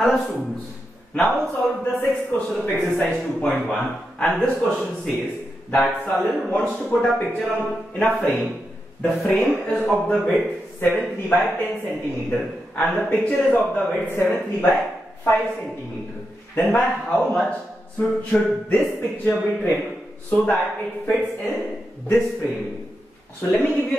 Hello students. Now solve the sixth question of exercise 2.1 and this question says that Salil wants to put a picture on, in a frame. The frame is of the width 73 by 10 centimeter and the picture is of the width 73 by 5 centimeter. Then by how much should, should this picture be trimmed so that it fits in this frame? So let me give you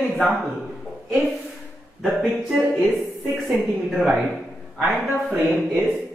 an example. If the picture is 6 centimeter wide and the frame is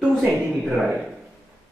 2 centimeter wide.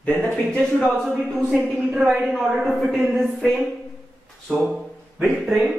Then the picture should also be 2 centimeter wide in order to fit in this frame. So we'll trim,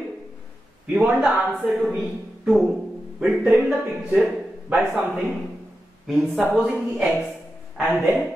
we want the answer to be 2. We'll trim the picture by something, means supposing the x and then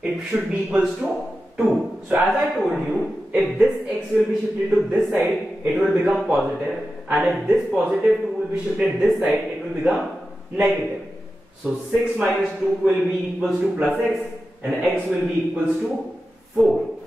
it should be equals to 2. So as I told you, if this x will be shifted to this side, it will become positive and if this positive 2 will be shifted this side, it will become negative. So 6 minus 2 will be equals to plus x and x will be equals to 4.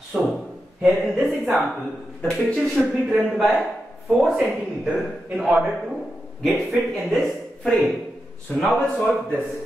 So here in this example, the picture should be trimmed by 4 centimeter in order to get fit in this frame. So now we'll solve this.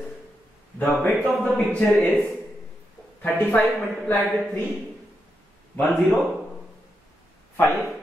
The width of the picture is 35 multiplied with 3, 105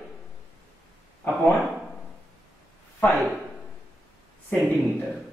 upon 5 centimeter.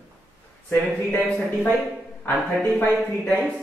7 3 times 35 and 35 3 times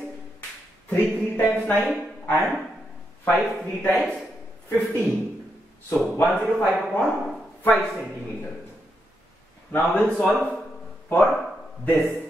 3 3 times 9 and 5 3 times 15. So 105 upon 5 centimeter. Now we'll solve for this.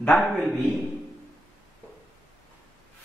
That will be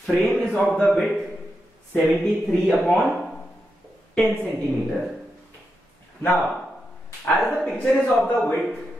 frame is of the width 73 upon 10 centimeter. Now as the picture is of the width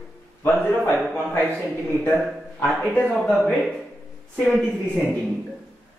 105 upon 5 centimeter and it is of the width 73 centimeter.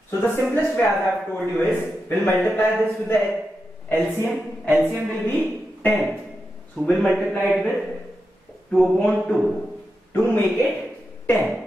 So the simplest way I have told you is we'll multiply this with the LCM. LCM will be 10. So we'll multiply it with 2 upon 2 to make it 10.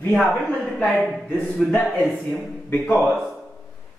We haven't multiplied this with the LCM because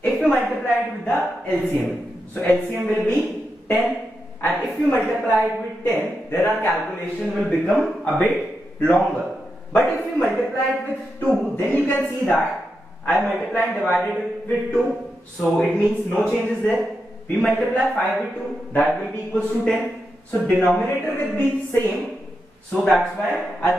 if we multiply it with the LCM, so LCM will be 10 and if you multiply it with 10 then our calculation will become a bit longer. But if you multiply it with 2 then you can see that I multiply and divided it with 2 so it means no changes there. We multiply 5 with 2 that will be equals to 10 so denominator will be same. So that's why our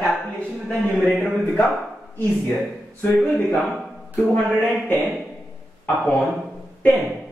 calculation with the numerator will become easier. So it will become 210 upon 10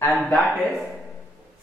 and that is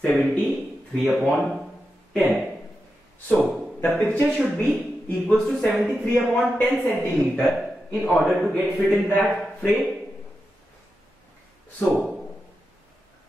73 upon 10. So the picture should be equals to 73 upon 10 centimeter in order to get fit in that frame. So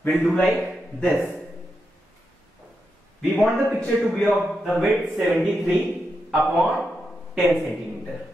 we'll do like this. We want the picture to be of the width 73 upon 10 centimeter.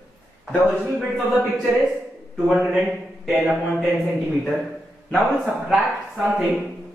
The original width of the picture is 210 upon 10 centimeter. Now we'll subtract something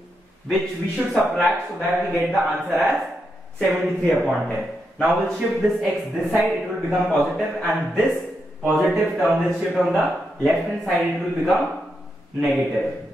which we should subtract so that we get the answer as 73 upon 10. Now we'll shift this x this side it will become positive and this positive term will shift on the left hand side it will become negative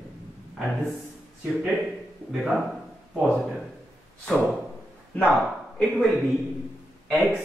and this shifted become positive. So now it will be x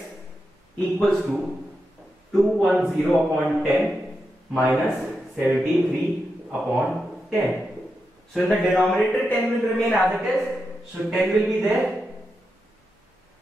equals to 210 upon 10 minus 73 upon 10. So in the denominator 10 will remain as it is. So 10 will be there.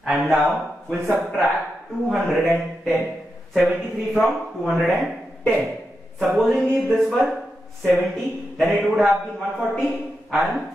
And now we'll subtract 210, 73 from 210. Supposing if this were 70, then it would have been 140 and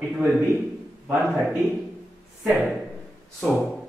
it will be 137. So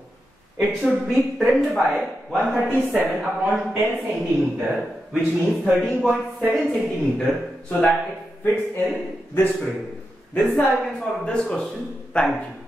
it should be trimmed by 137 upon 10 centimeter, which means 13.7 centimeter, so that it fits in this frame. This is how I can solve this question. Thank you.